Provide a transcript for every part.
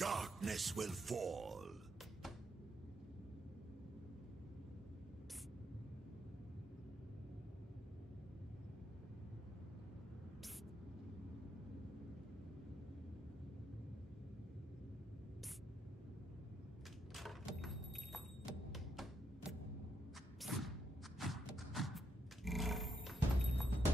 darkness will fall.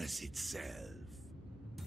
darkness itself.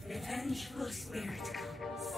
Revengeful spirit comes.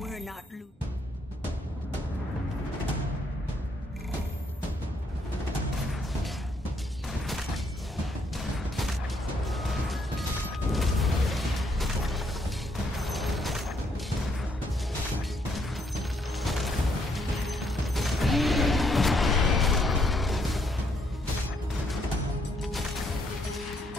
We're not losing.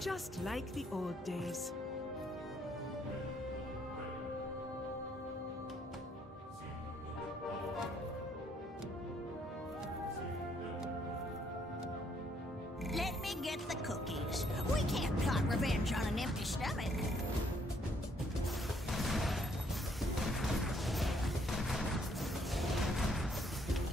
Just like the old days.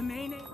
the main.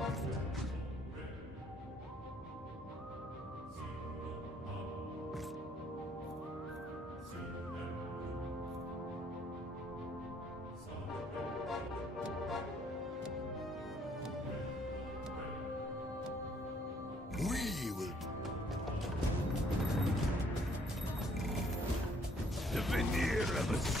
Let's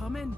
coming.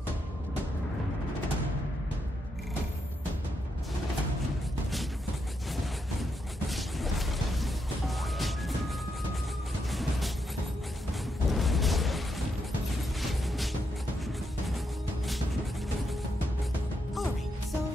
Alright, so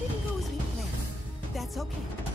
didn't go as we planned. That's okay.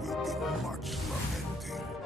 with the much lamenting.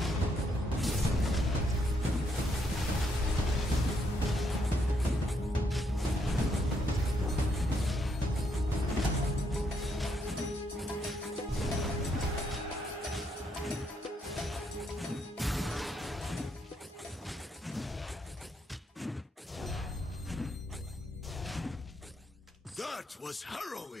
That was harrowing.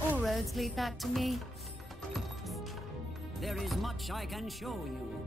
All roads lead back to me. There is much I can show you.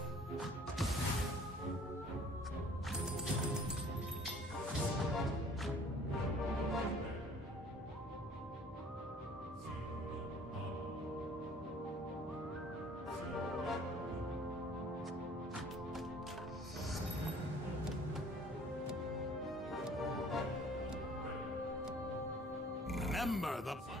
Remember the.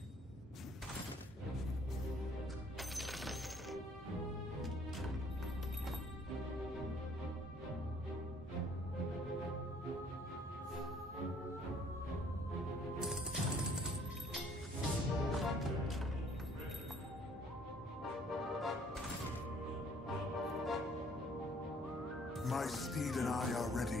Steed and I are ready.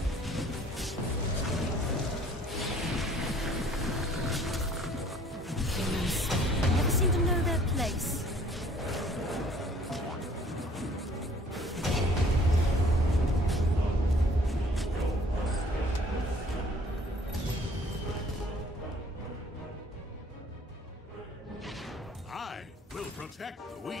Protect the weak.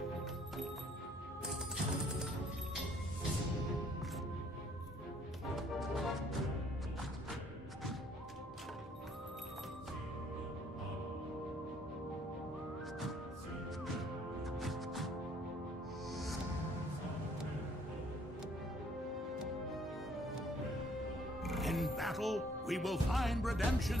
Battle, we will find redemption.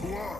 To!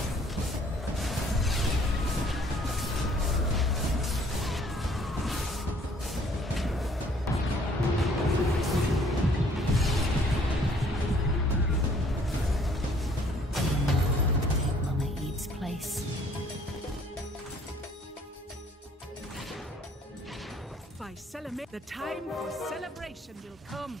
The time for celebration will come.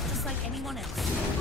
Just like anyone else.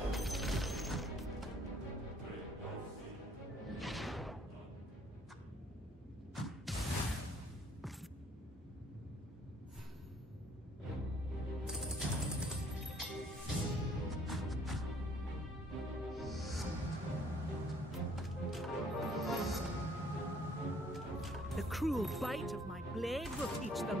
Cruel bite of my blade will teach them.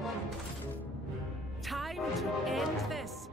Time to end this.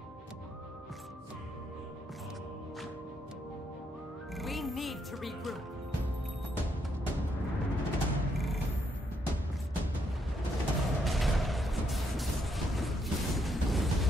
We need to regroup.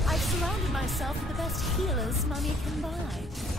I've surrounded myself with the best healers money can buy.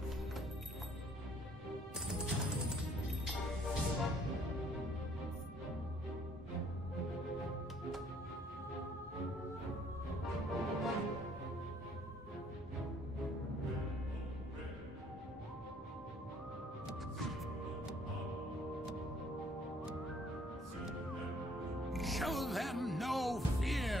Show them no fear.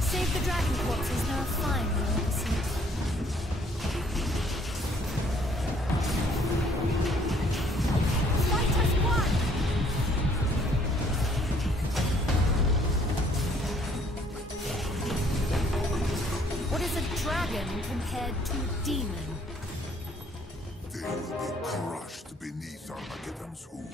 Save the dragon corpses, they're fine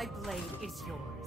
My blade is yours.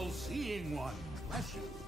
All-seeing one bless you.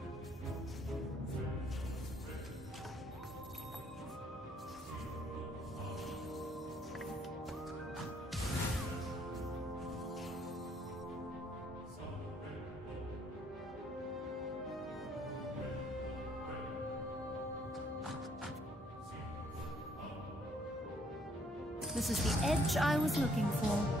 This is the edge I was looking for.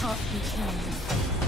Can't be killed.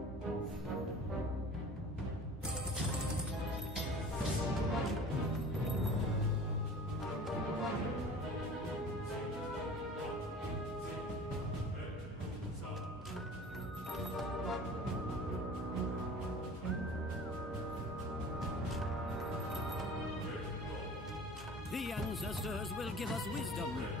Ancestors will give us wisdom.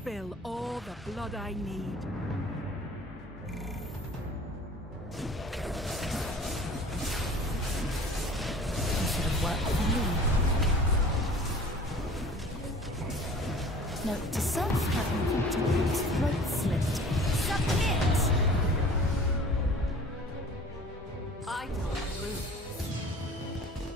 Spill all the blood I need.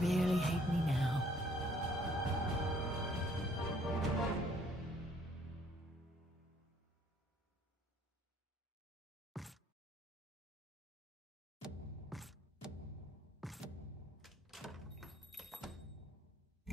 Really hate me now.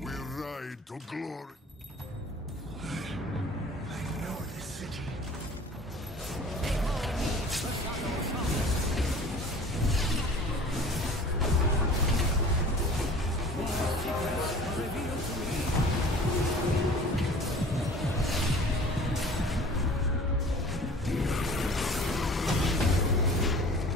We ride to glory.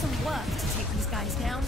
some work to take these guys down.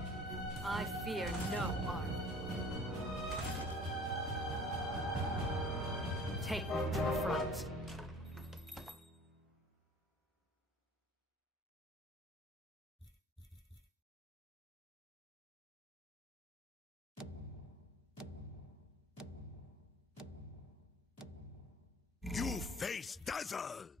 face Dazzle!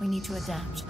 We need to adapt.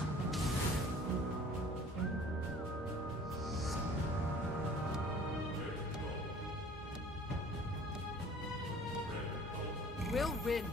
We'll win.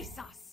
face us!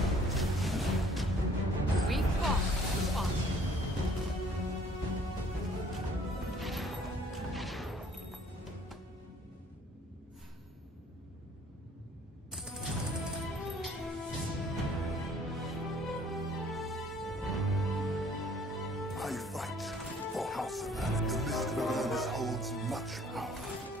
For House. The Mist Avernus holds much power.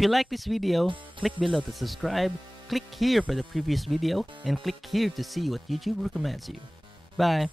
If you like this video, click below to subscribe, click here for the previous video, and click here to see what YouTube recommends you. Bye!